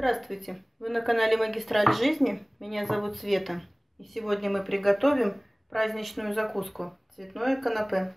Здравствуйте! Вы на канале Магистраль жизни. Меня зовут Света. И сегодня мы приготовим праздничную закуску – цветное канапе.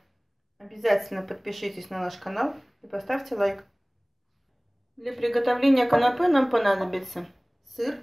Обязательно подпишитесь на наш канал и поставьте лайк. Для приготовления канапе нам понадобится сыр,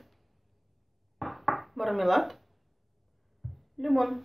мармелад, лимон.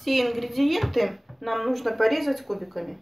Все ингредиенты нам нужно порезать кубиками.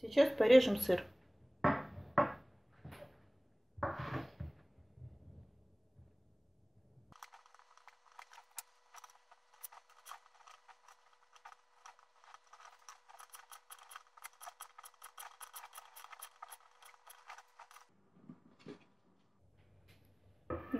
Сейчас порежем сыр.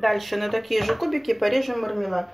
Дальше на такие же кубики порежем мармелад.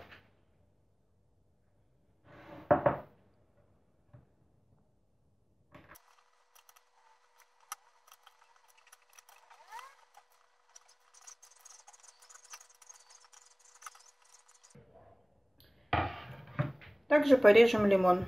Также порежем лимон.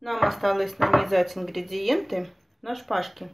Нам осталось нанизать ингредиенты на шпажки.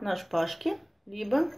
На шпажки, либо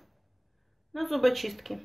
на зубочистки.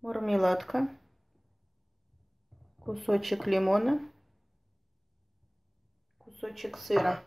Мармеладка, кусочек лимона, кусочек сыра.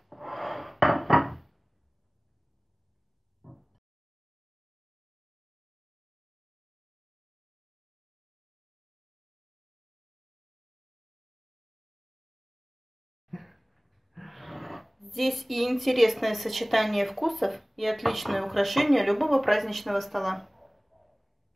Здесь и интересное сочетание вкусов, и отличное украшение любого праздничного стола.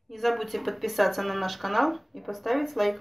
Не забудьте подписаться на наш канал и поставить лайк.